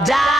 die.